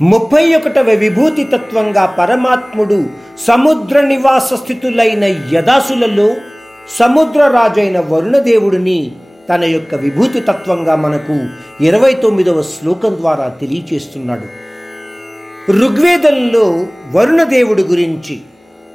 ముప్పై ఒకటవ విభూతి తత్వంగా పరమాత్ముడు సముద్ర నివాస స్థితులైన యదాసులలో సముద్ర రాజైన వరుణదేవుడిని తన యొక్క విభూతి తత్వంగా మనకు ఇరవై తొమ్మిదవ శ్లోకం ద్వారా తెలియచేస్తున్నాడు. ఋగ్వేదంలో వరుణదేవుడి గురించి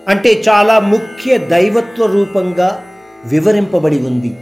అంటే చాలా ముఖ్య దైవత్వ రూపంగా వివరింపబడి ఉంది.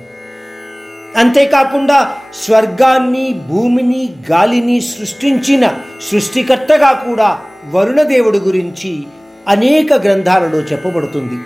అంతేకాకుండా స్వర్గాన్ని భూమిని గాలిని సృష్టించిన సృష్టికర్తగా కూడా వరుణదేవుడి గురించి అనేక గ్రంథాలలో చెప్పబడుతుంది.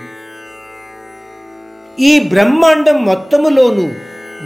ఈ బ్రహ్మాండం మొత్తములోనూ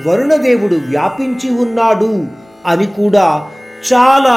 వరుణదేవుడు వ్యాపించి ఉన్నాడు అని కూడా చాలా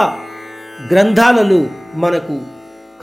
గ్రంథాలలో మనకు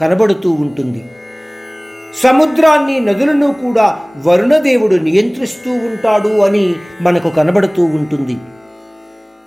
కనబడుతూ ఉంటుంది. సముద్రాన్ని నదులను కూడా వరుణదేవుడు నియంత్రిస్తూ ఉంటాడు అని మనకు కనబడుతూ ఉంటుంది.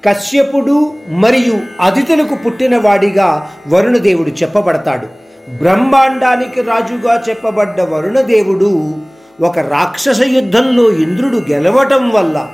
కశ్యపుడు మరియు అతిథులకు పుట్టినవాడిగా వరుణదేవుడు చెప్పబడతాడు. బ్రహ్మాండానికి రాజుగా చెప్పబడ్డ వరుణదేవుడు ఒక రాక్షస యుద్ధంలో ఇంద్రుడు గెలవటం వల్ల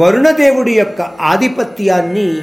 వరుణదేవుడి యొక్క ఆధిపత్యాన్ని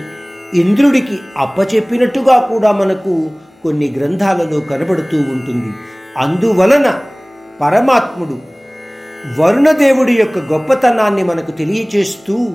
ఇంద్రుడికి అప్పచెప్పినట్టుగా కూడా మనకు కొన్ని గ్రంథాలలో కనబడుతూ ఉంటుంది. అందువలన పరమాత్ముడు వరుణదేవుడి యొక్క గొప్పతనాన్ని మనకు తెలియచేస్తూ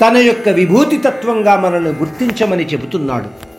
తన యొక్క విభూతి తత్వంగా మనను గుర్తించమని చెబుతున్నాడు.